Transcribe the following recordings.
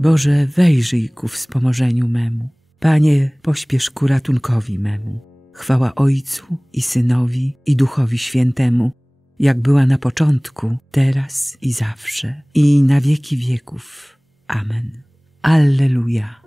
Boże, wejrzyj ku wspomożeniu memu. Panie, pośpiesz ku ratunkowi memu. Chwała Ojcu i Synowi i Duchowi Świętemu, jak była na początku, teraz i zawsze, i na wieki wieków. Amen. Alleluja.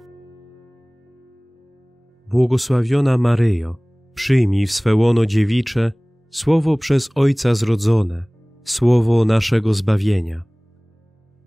Błogosławiona Maryjo, przyjmij w swe łono dziewicze słowo przez Ojca zrodzone, słowo naszego zbawienia.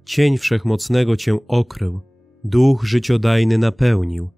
Cień Wszechmocnego Cię okrył, duch życiodajny napełnił,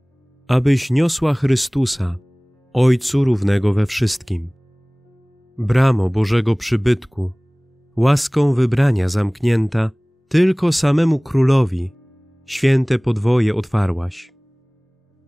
abyś niosła Chrystusa, Ojcu równego we wszystkim. Bramo Bożego przybytku, łaską wybrania zamknięta, tylko samemu królowi święte podwoje otwarłaś.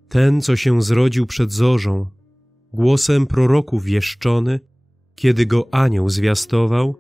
Ten, co się zrodził przed zorzą, głosem proroków wieszczony, kiedy go anioł zwiastował,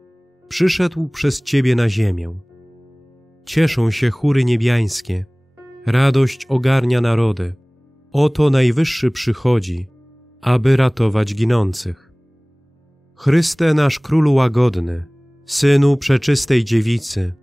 przyszedł przez ciebie na ziemię. Cieszą się chóry niebiańskie, radość ogarnia narody. Oto Najwyższy przychodzi, aby ratować ginących. Chryste nasz Królu łagodny, Synu przeczystej dziewicy,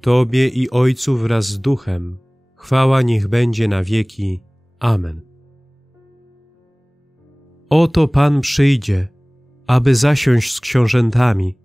Tobie i Ojcu wraz z Duchem, chwała niech będzie na wieki. Amen. Oto Pan przyjdzie, aby zasiąść z książętami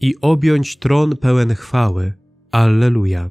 i objąć tron pełen chwały. Alleluja.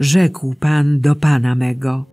Rzekł Pan do Pana mego,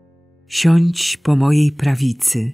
siądź po mojej prawicy,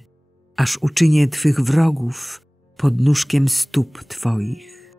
aż uczynię Twych wrogów pod nóżkiem stóp Twoich.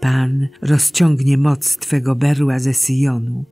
Pan rozciągnie moc Twego berła ze Syjonu,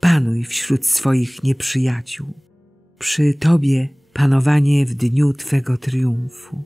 panuj wśród swoich nieprzyjaciół. Przy Tobie panowanie w dniu Twego triumfu,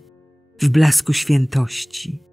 w blasku świętości.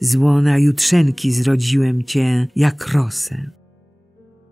Z łona jutrzenki zrodziłem Cię jak rosę.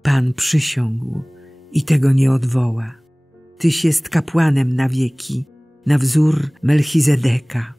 Pan przysiągł i tego nie odwoła. Tyś jest kapłanem na wieki, na wzór Melchizedeka.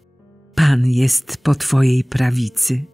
Pan jest po Twojej prawicy.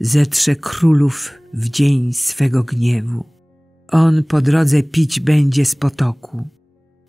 Zetrze królów w dzień swego gniewu. On po drodze pić będzie z potoku,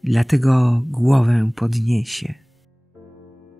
dlatego głowę podniesie.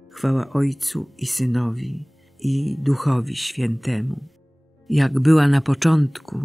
Chwała Ojcu i Synowi i Duchowi Świętemu, jak była na początku,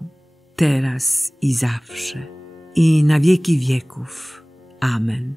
teraz i zawsze, i na wieki wieków. Amen.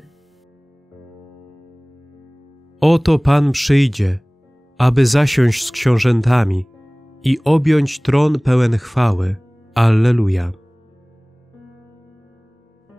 Oto Pan przyjdzie, aby zasiąść z książętami i objąć tron pełen chwały. Alleluja.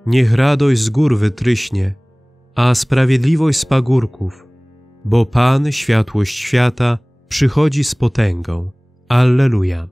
Niech radość z gór wytryśnie, a sprawiedliwość z pagórków, bo Pan, światłość świata, przychodzi z potęgą. Alleluja.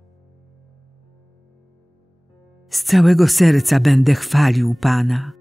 Z całego serca będę chwalił Pana,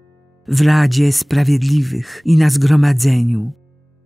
w Radzie Sprawiedliwych i na zgromadzeniu.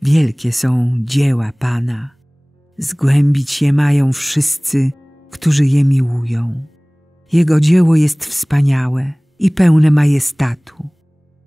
Wielkie są dzieła Pana, zgłębić je mają wszyscy, którzy je miłują. Jego dzieło jest wspaniałe i pełne majestatu,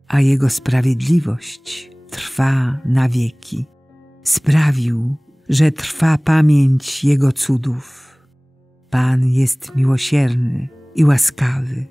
a Jego sprawiedliwość trwa na wieki. Sprawił, że trwa pamięć Jego cudów. Pan jest miłosierny i łaskawy.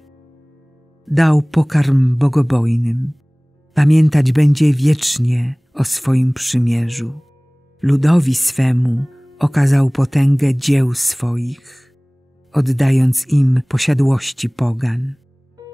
Dał pokarm bogobojnym. Pamiętać będzie wiecznie o swoim przymierzu. Ludowi swemu okazał potęgę dzieł swoich, oddając im posiadłości pogan.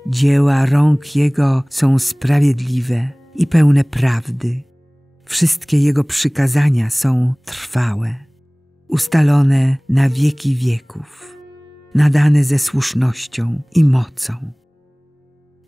Dzieła rąk Jego są sprawiedliwe i pełne prawdy. Wszystkie Jego przykazania są trwałe, ustalone na wieki wieków, nadane ze słusznością i mocą.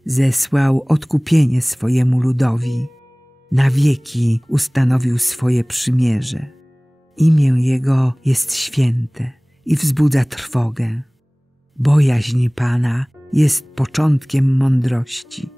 Zesłał odkupienie swojemu ludowi, na wieki ustanowił swoje przymierze. Imię Jego jest święte i wzbudza trwogę. Bojaźń Pana jest początkiem mądrości,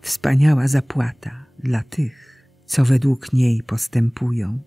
wspaniała zapłata dla tych, co według niej postępują,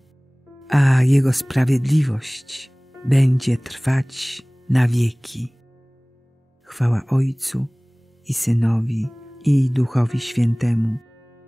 a Jego sprawiedliwość będzie trwać na wieki. Chwała Ojcu i Synowi i Duchowi Świętemu,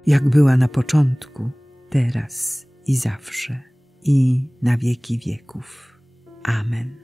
jak była na początku, teraz i zawsze, i na wieki wieków. Amen.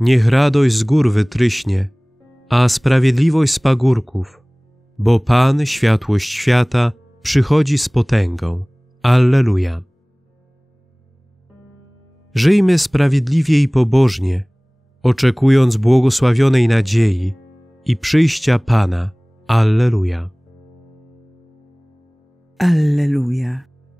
Niech radość z gór wytryśnie, a sprawiedliwość z pagórków, bo Pan, światłość świata, przychodzi z potęgą. Alleluja. Żyjmy sprawiedliwie i pobożnie, oczekując błogosławionej nadziei, i przyjścia Pana. Alleluja. Alleluja.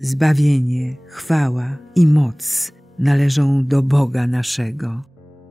Zbawienie, chwała i moc należą do Boga naszego,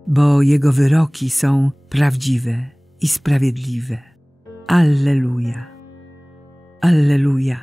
bo Jego wyroki są prawdziwe i sprawiedliwe. Alleluja. Alleluja.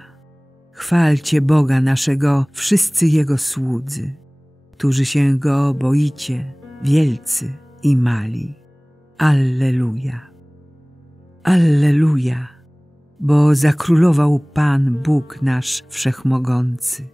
Chwalcie Boga naszego wszyscy Jego słudzy, którzy się Go boicie, wielcy i mali. Alleluja. Alleluja, bo zakrólował Pan Bóg nasz Wszechmogący.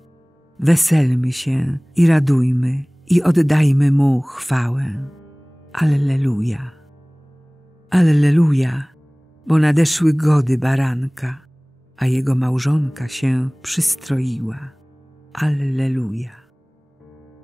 Weselmy się i radujmy i oddajmy Mu chwałę. Alleluja. Alleluja, bo nadeszły gody baranka, a jego małżonka się przystroiła. Alleluja.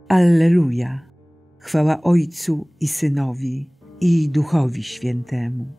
Alleluja. Chwała Ojcu i Synowi i Duchowi Świętemu.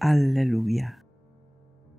Alleluja.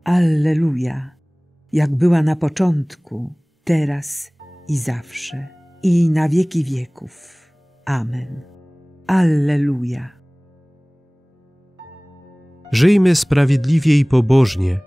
Alleluja. Jak była na początku, teraz i zawsze, i na wieki wieków. Amen. Alleluja. Żyjmy sprawiedliwie i pobożnie,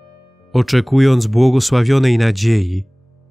oczekując błogosławionej nadziei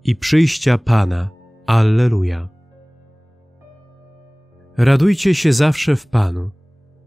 i przyjścia Pana. Alleluja. Radujcie się zawsze w Panu.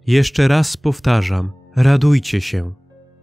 Jeszcze raz powtarzam, radujcie się.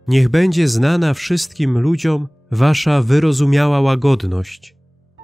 Niech będzie znana wszystkim ludziom wasza wyrozumiała łagodność.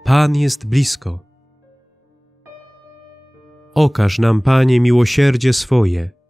Pan jest blisko. Okaż nam, Panie, miłosierdzie swoje.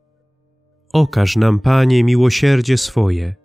Okaż nam, Panie, miłosierdzie swoje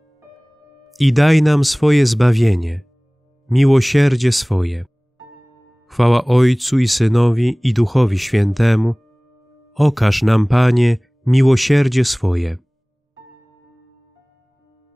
i daj nam swoje zbawienie, miłosierdzie swoje. Chwała Ojcu i Synowi i Duchowi Świętemu. Okaż nam, Panie, miłosierdzie swoje.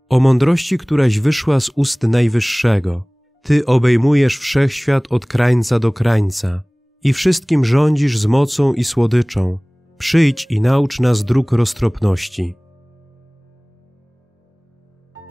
O mądrości, któraś wyszła z ust Najwyższego, Ty obejmujesz wszechświat od krańca do krańca i wszystkim rządzisz z mocą i słodyczą. Przyjdź i naucz nas dróg roztropności.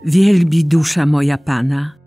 Wielbi dusza moja Pana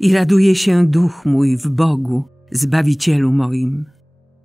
i raduje się duch mój w Bogu, Zbawicielu moim,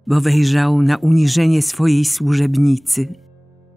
bo wejrzał na uniżenie swojej służebnicy.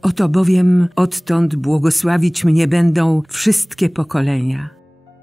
Oto bowiem odtąd błogosławić mnie będą wszystkie pokolenia,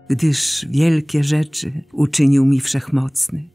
gdyż wielkie rzeczy uczynił mi wszechmocny,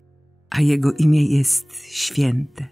a Jego imię jest święte.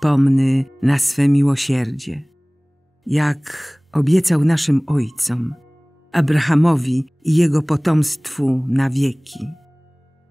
pomny na swe miłosierdzie, jak obiecał naszym ojcom – Abrahamowi i jego potomstwu na wieki.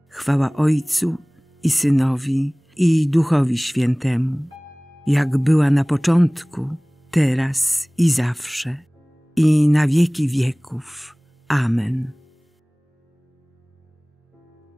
Chwała Ojcu i Synowi i Duchowi Świętemu, jak była na początku, teraz i zawsze, i na wieki wieków. Amen.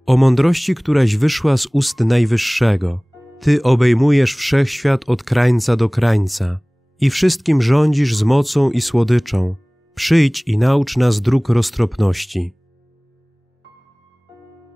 O mądrości, któraś wyszła z ust Najwyższego, Ty obejmujesz wszechświat od krańca do krańca i wszystkim rządzisz z mocą i słodyczą, Przyjdź i naucz nas dróg roztropności.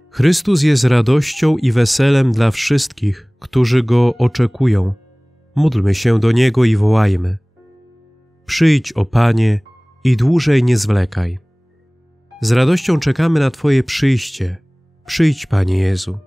Chrystus jest radością i weselem dla wszystkich, którzy Go oczekują. Módlmy się do Niego i wołajmy. Przyjdź, o Panie, i dłużej nie zwlekaj. Z radością czekamy na Twoje przyjście. Przyjdź, Panie Jezu.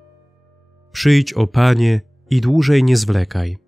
Przyjdź, o Panie, i dłużej nie zwlekaj.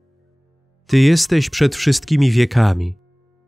Ty jesteś przed wszystkimi wiekami.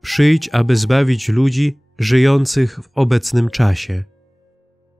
Przyjdź, aby zbawić ludzi żyjących w obecnym czasie.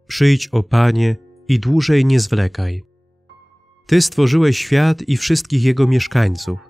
Przyjdź, o Panie, i dłużej nie zwlekaj. Ty stworzyłeś świat i wszystkich jego mieszkańców.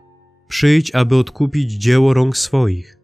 Przyjdź, aby odkupić dzieło rąk swoich.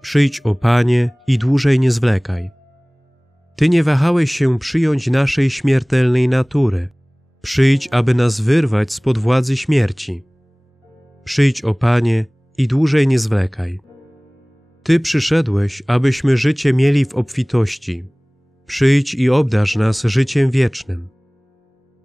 Przyjdź, o Panie, i dłużej nie zwlekaj. Ty nie wahałeś się przyjąć naszej śmiertelnej natury. Przyjdź, aby nas wyrwać spod władzy śmierci. Przyjdź, o Panie, i dłużej nie zwlekaj. Ty przyszedłeś, abyśmy życie mieli w obfitości. Przyjdź i obdarz nas życiem wiecznym.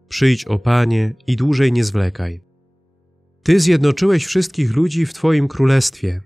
Przyjdź, o Panie, i dłużej nie zwlekaj. Ty zjednoczyłeś wszystkich ludzi w Twoim królestwie.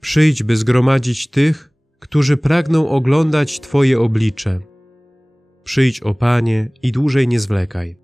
Przyjdź, by zgromadzić tych, którzy pragną oglądać Twoje oblicze. Przyjdź, o Panie, i dłużej nie zwlekaj.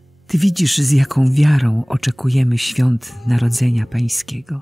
Ty widzisz, z jaką wiarą oczekujemy świąt Narodzenia Pańskiego.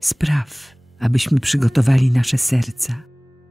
Spraw, abyśmy przygotowali nasze serca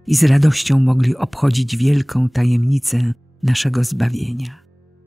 i z radością mogli obchodzić wielką tajemnicę naszego zbawienia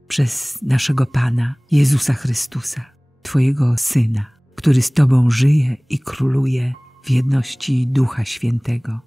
przez naszego Pana Jezusa Chrystusa, Twojego Syna, który z Tobą żyje i króluje w jedności Ducha Świętego.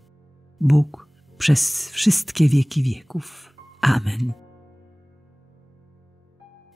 Bóg przez wszystkie wieki wieków. Amen.